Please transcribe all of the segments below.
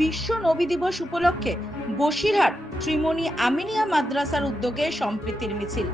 বিশ্ব নবী দিবস উপলক্ষে বসিরহাট ত্রিমণি আমিনিয়া মাদ্রাসার উদ্যোগে সম্প্রীতির মিছিল।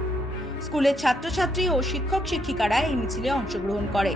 স্কুলের ছাত্রছাত্রী ও শিক্ষক শিক্ষিকারা এই মিছিলে অংশগ্রহণ করে।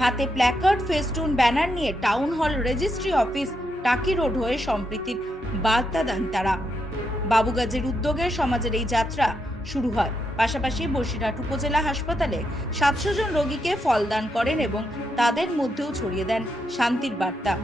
হাতে প্ল্যাকার্ড ফেস্টুন ব্যানার নিয়ে town hall registry office Taki road হয়ে সম্প্রীতির বার্তা দেন তারা। বাবুগাজের উদ্যোগে সমাজের এই যাত্রা শুরু হয়। পাশাপাশি বসিরহাট উপজেলা হাসপাতালে সাতশো জন রোগীকে ফলদান করেন এবং তাদের মধ্যেও ছড়িয়ে দেন শান্তির বার্তা।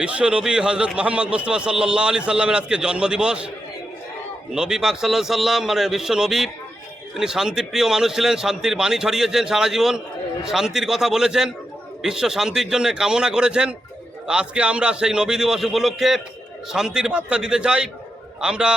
বিশ্ব নবী হজরত মোহাম্মদ মুস্তফা সাল্লাহ আলি সাল্লামের আজকে জন্মদিবস। নবী পাক সাল্লাহ সাল্লাম মানে বিশ্ব নবী, তিনি শান্তিপ্রিয় মানুষ ছিলেন, শান্তির বাণী ছড়িয়েছেন সারা জীবন, শান্তির কথা বলেছেন, বিশ্ব শান্তির জন্য কামনা করেছেন। আজকে আমরা সেই নবী দিবস উপলক্ষে শান্তির বার্তা দিতে চাই। আমরা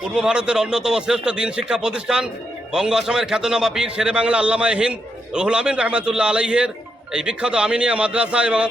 পূর্ব ভারতের অন্যতম শ্রেষ্ঠ দিন শিক্ষা প্রতিষ্ঠান, বঙ্গ আসামের খ্যাতনামা পীর শেরে বাংলা আল্লামায় হিন্দ রুহুল আমিন রহমতুল্লাহ আলাইহের এই বিখ্যাত আমিনিয়া মাদ্রাসা এবং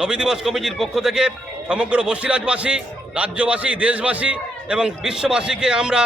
নবী দিবস কমিটির পক্ষ থেকে সমগ্র বসিরাজবাসী, রাজ্যবাসী, দেশবাসী এবং বিশ্ববাসীকে আমরা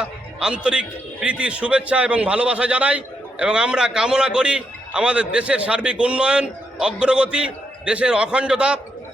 আন্তরিক প্রীতি, শুভেচ্ছা এবং ভালোবাসা জানাই এবং আমরা কামনা করি আমাদের দেশের সার্বিক উন্নয়ন, অগ্রগতি, দেশের অখণ্ডতা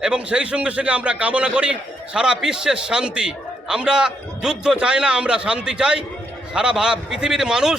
এবং সেই সঙ্গে সঙ্গে আমরা কামনা করি সারা বিশ্বের শান্তি। আমরা যুদ্ধ চাই না, আমরা শান্তি চাই। সারা পৃথিবীর মানুষ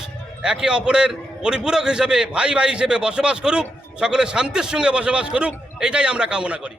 একে অপরের পরিপূরক হিসেবে, ভাই ভাই হিসেবে বসবাস করুক, সকলে শান্তির সঙ্গে বসবাস করুক এটাই আমরা কামনা করি।